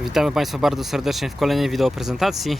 Witamy Państwa bardzo serdecznie w kolejnej wideo prezentacji.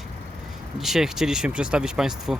Dzisiaj chcieliśmy przedstawić Państwu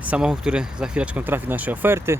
samochód, który za chwileczkę trafi do naszej oferty,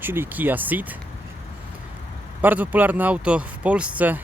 czyli Kia Ceed. Bardzo popularne auto w Polsce.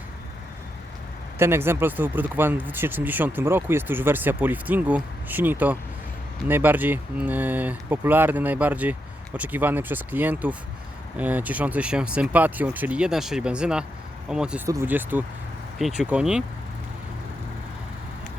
Ten egzemplarz został wyprodukowany w 2010 roku. Jest to już wersja po liftingu. Silnik to najbardziej mm, popularny, najbardziej oczekiwany przez klientów, e, cieszący się sympatią, czyli 1.6 benzyna o mocy 125 koni.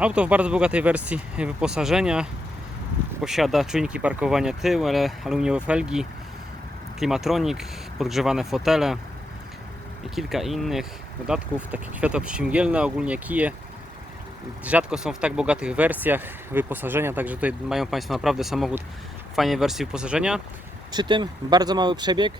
Auto w bardzo bogatej wersji wyposażenia. Posiada czujniki parkowania tył, ale aluminiowe felgi, klimatronik, podgrzewane fotele i kilka innych dodatków, takie światło przeciwmgielne, ogólnie kije. Rzadko są w tak bogatych wersjach wyposażenia, także tutaj mają Państwo naprawdę samochód w fajnej wersji wyposażenia. Przy tym bardzo mały przebieg,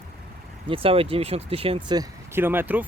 niecałe 90 tysięcy kilometrów,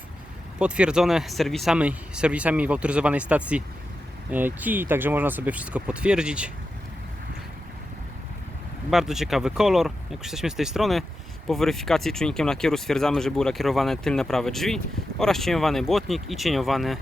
potwierdzone serwisami, serwisami w autoryzowanej stacji kij, także można sobie wszystko potwierdzić. Bardzo ciekawy kolor. Jak już jesteśmy z tej strony, po weryfikacji czujnikiem lakieru stwierdzamy, że były lakierowane tylne prawe drzwi oraz cieniowany błotnik i cieniowane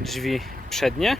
drzwi przednie.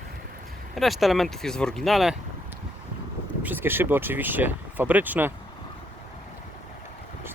Reszta elementów jest w oryginale. Wszystkie szyby oczywiście fabryczne.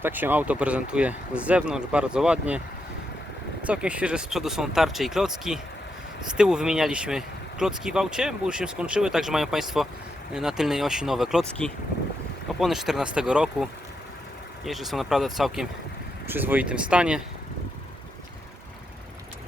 Tak się auto prezentuje z zewnątrz, bardzo ładnie. Całkiem świeże z przodu są tarcze i klocki. Z tyłu wymienialiśmy klocki w aucie, bo już się skończyły, także mają Państwo na tylnej osi nowe klocki. Opony 14 roku. Jeździ są naprawdę w całkiem przyzwoitym stanie.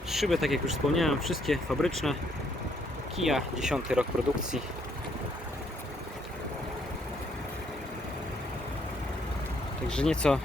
Szyby, tak jak już wspomniałem, wszystkie fabryczne. Kia, 10 rok produkcji. Także nieco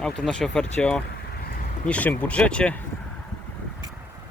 auto w naszej ofercie o niższym budżecie,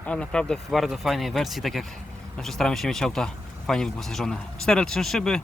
a naprawdę w bardzo fajnej wersji, tak jak zawsze staramy się mieć auta fajnie wyposażone. 4 elektryczne szyby,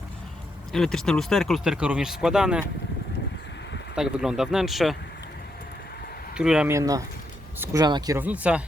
elektryczne lusterko, lusterko również składane. Tak wygląda wnętrze. Trójramienna skórzana kierownica.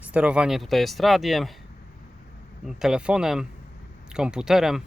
Sterowanie tutaj jest radiem, telefonem, komputerem.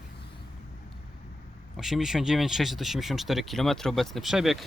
89 684 km obecny przebieg.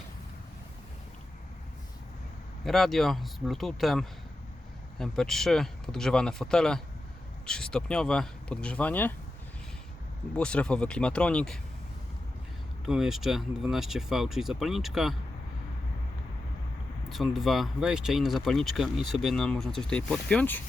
Radio z bluetoothem, MP3, podgrzewane fotele, 3-stopniowe podgrzewanie, dwustrefowy klimatronik. Tu mamy jeszcze 12V, czyli zapalniczka. Są dwa wejścia, inna zapalniczka i sobie nam można coś tutaj podpiąć.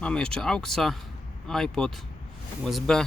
Mamy jeszcze AUXa, iPod, USB.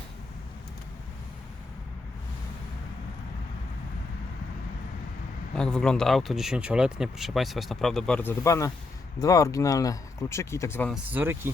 Tak wygląda auto 10-letnie. Proszę Państwa, jest naprawdę bardzo dbane. Dwa oryginalne kluczyki, tak zwane scyzoryki.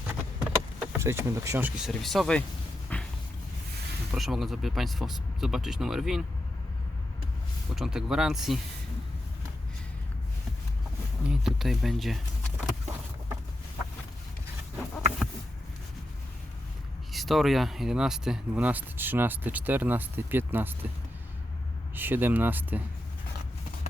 Przejdźmy do książki serwisowej. Proszę, mogą sobie Państwo zobaczyć numer WIN. Początek gwarancji. I tutaj będzie historia 11, 12, 13, 14, 15, 17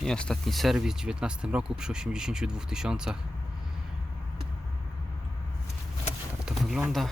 i ostatni serwis w 19 roku przy 82 tysiącach. Tak to wygląda.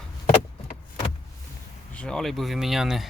Że olej był wymieniany,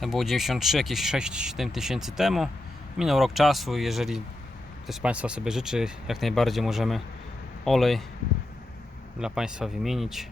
to było 93, jakieś 6-7 tysięcy temu. Minął rok czasu, jeżeli ktoś z Państwa sobie życzy, jak najbardziej możemy olej dla Państwa wymienić.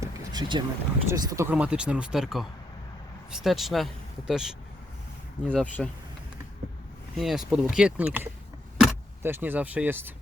Tak jest, przyjdziemy. Jeszcze jest fotochromatyczne lusterko wsteczne, to też nie zawsze jest podłokietnik. Też nie zawsze jest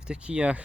w tych kijach.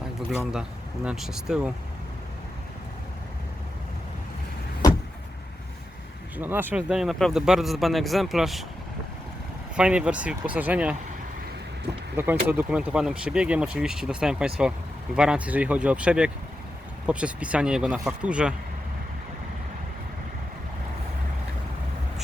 Tak wygląda wnętrze z tyłu. No, naszym zdaniem naprawdę bardzo zadbany egzemplarz. Fajnej wersji wyposażenia. Do końca udokumentowanym przebiegiem. Oczywiście dostają Państwo gwarancję jeżeli chodzi o przebieg poprzez wpisanie jego na fakturze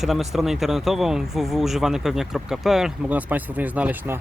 Posiadamy stronę internetową www.używanypewniak.pl Mogą nas Państwo również znaleźć na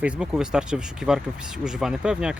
Facebooku, wystarczy wyszukiwarkę wpisać używany pewniak.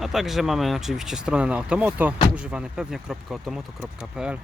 A także mamy oczywiście stronę na Automoto używanypewniak.automoto.pl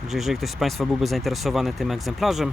Także jeżeli ktoś z Państwa byłby zainteresowany tym egzemplarzem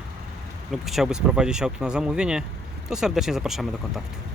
lub chciałby sprowadzić auto na zamówienie, to serdecznie zapraszamy do kontaktu.